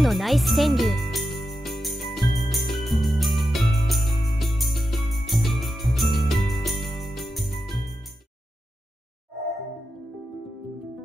のナイス川柳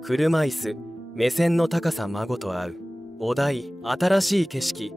車椅子目線の高さ孫と合う。お題新しい景色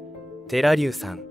寺龍さん。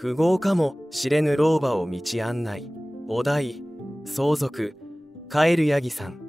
富豪かもしれぬ老婆を道案内。お題相続カエルヤギさん。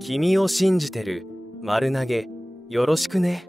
君を信じてる丸投げ。よろしくね。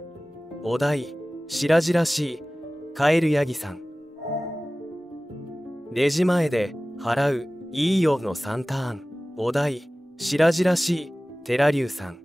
お題白々しい。カエルヤギさん。レジ前で払ういいよの3ターン。お題白々しい。寺龍さん。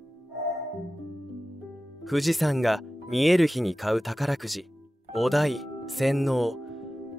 富士山が見える日に買う宝くじ。お題洗脳。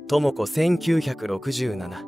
智子1967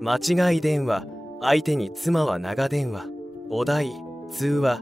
間違い電話相手に妻は長電話。お題通話。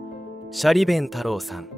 シャリベン太郎さん。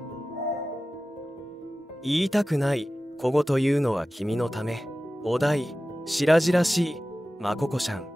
言いたくない小言言うのは君のため。お題白々しいまここしゃん。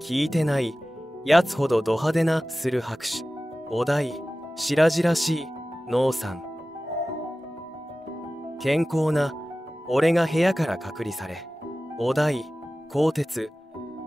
聞いてないやつほどド派手なする拍手お題白々しいノーさん。健康な俺が部屋から隔離され。お題鋼鉄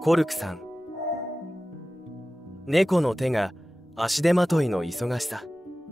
コルクさん。猫の手が足手まといの忙しさ。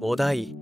お題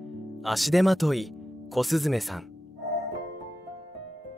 足手まとい小スズメさん。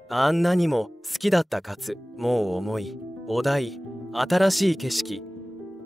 あんなにも好きだったかつもう重い。お題新しい景色。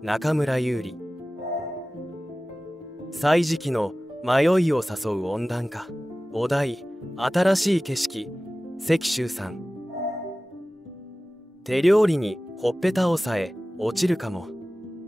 中村優里。歳時期の迷いを誘う温暖化。お題新しい景色。関修さん。手料理にほっぺたをさえ落ちるかも。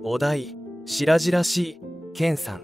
お題白々しい健さん。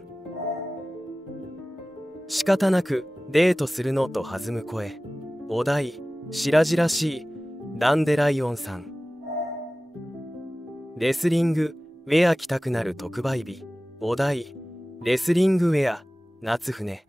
仕方なくデートするのと弾む声。お題白々しい。ダンデライオンさん。レスリングウェア着たくなる特売日。お題レスリングウェア夏船。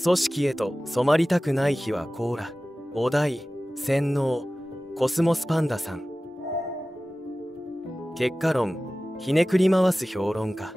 組織へと染まりたくない日はコーラお題洗脳。コスモスパンダさん。結果論ひねくり回す評論家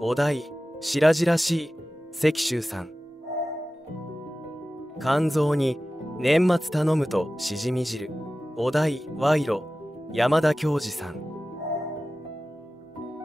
お題白々しい関州さん。肝臓に年末頼むとしじみ汁。お題賄賂山田教授さん。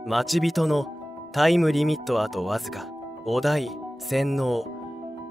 待ち人のタイムリミットあとわずか。お題洗脳。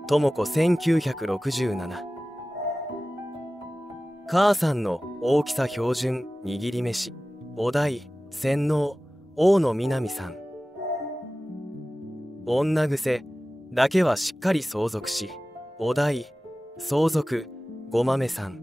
智子1967母さんの大きさ標準握り飯。お題洗脳。大野みなみさん。女癖だけはしっかり相続しお題相続ごまめさん。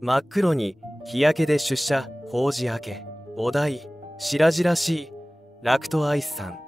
真っ黒に日焼けで出社法事明け。お題白々しいラクトアイスさん。